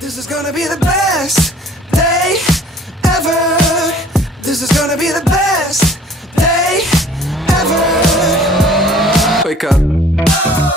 This is gonna be the best day ever. This is gonna be the best day ever. Wake up,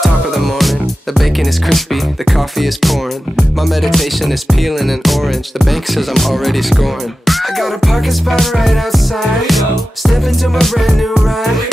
top of the morning. The bacon is crispy, the coffee is pouring. My meditation is peeling an orange. The bank says I'm already scoring. I got a parking spot right outside. Step into my brand new ride.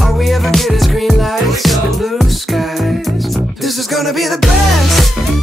All we ever get is green lights and blue skies. This is gonna be the best.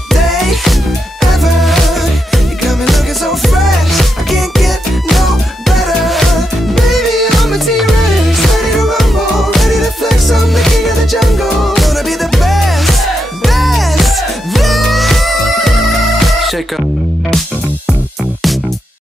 shake up.